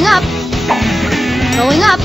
Going up. Going up.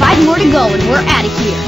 Five more to go and we're out of here.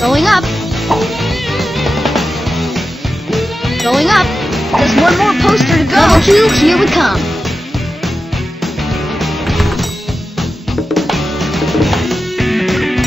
Going up. Going up. Just one more poster to go. Level two, here we come.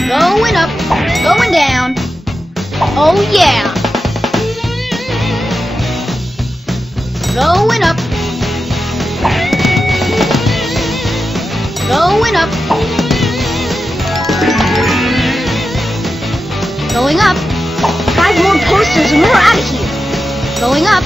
Going up. Going down. Oh yeah. Going up. Going up. Going up. Five more posters and we're out of here. Going up.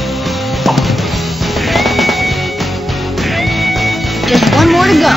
Just one more to go.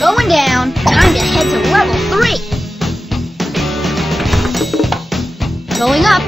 Going down. Time to head to level three. Going up.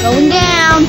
Going down.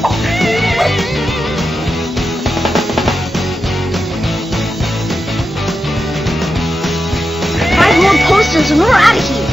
Five more posters and we're out of here.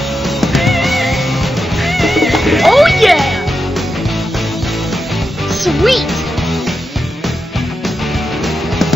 Oh yeah! Sweet!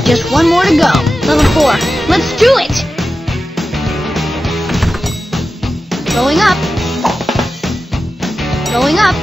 Just one more to go. Level four. Let's do it! Going up. Going up.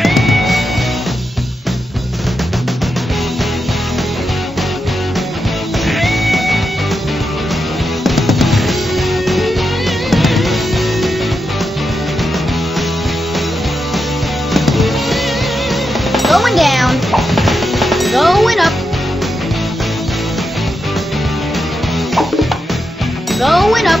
Going up.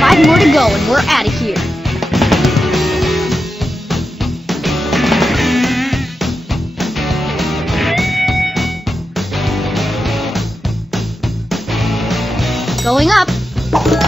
Five more to go and we're out of here. Going up.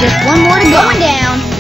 Just one more to go. Going down.